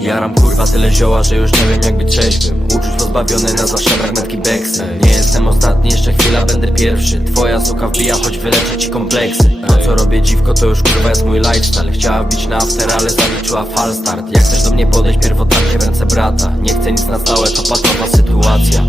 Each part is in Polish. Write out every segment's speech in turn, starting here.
Jaram kurwa tyle zioła, że już nie wiem jak być trzeźwym. Uczuć pozbawiony na zawsze fragmentki beksy Nie jestem ostatni, jeszcze chwila będę pierwszy. Twoja suka wbija, choć wyleczę ci kompleksy. To co robię dziwko to już kurwa jest mój lifestyle. Chciała bić na after, ale zaliczyła fal start Jak chcesz do mnie podejść, pierwotnie w ręce brata. Nie chcę nic na stałe, to patowa sytuacja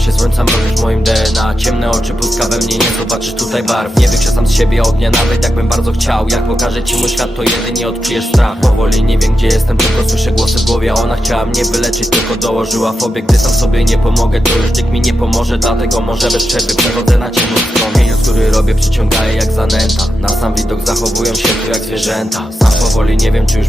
się słońca, mrowisz w moim DNA Ciemne oczy, pustka we mnie, nie zobaczysz tutaj barw. Nie wykrzesam z siebie ognia, nawet jakbym bardzo chciał. Jak pokażę ci mój świat, to jedynie odczujesz strach. Powoli nie wiem gdzie jestem, tylko słyszę głosy w głowie. Ona chciała mnie wyleczyć, tylko dołożyła fobię. Gdy sam sobie nie pomogę, to już nikt mi nie pomoże. Dlatego może bez przerwy przechodzę na ciemną stronę. Który robię, przyciągaję jak zanęta Na sam widok zachowują się tu jak zwierzęta. Sam powoli nie wiem, czy już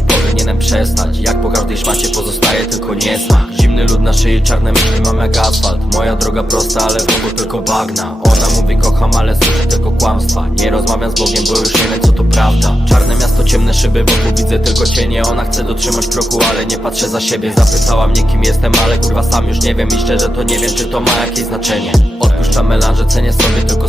powinienem przestać. Jak po każdej szmacie pozostaje tylko niesmak. Zimny lód na szyi, czarne myśli mam jak asfalt. Moja droga prosta, ale wokół tylko bagna. Ona mówi kocham, ale słyszę tylko kłamstwa. Nie rozmawiam z Bogiem, bo już nie wiem co to prawda. Czarne miasto, ciemne szyby, wokół widzę tylko cienie. Ona chce dotrzymać kroku, ale nie patrzę za siebie. Zapytała mnie kim jestem, ale kurwa sam już nie wiem I szczerze to nie wiem, czy to ma jakieś znaczenie. Odpuszczam melanże, cenię sobie tylko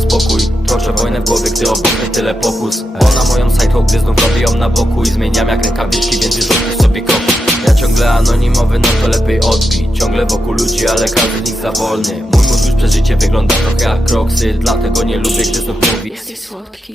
spokój. Toczę głowie, gdy mnie tyle pokus. Ona moją gdy znów robię ją na boku I zmieniam jak rękawiczki, więc już odpuść sobie kroku ja ciągle anonimowy, no to lepiej odbij. Ciągle wokół ludzi, ale każdy z nich za wolny. Mój mózg już przeżycie wygląda trochę jak kroksy Dlatego nie lubię, gdy znów mówi.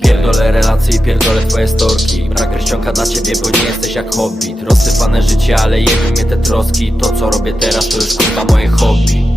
Pierdolę relacje i pierdolę twoje storki. Brak ryścionka dla ciebie, bo nie jesteś jak hobbit. Rozsypane życie, ale jebie mnie te troski. To co robię teraz, to już kurwa moje hobby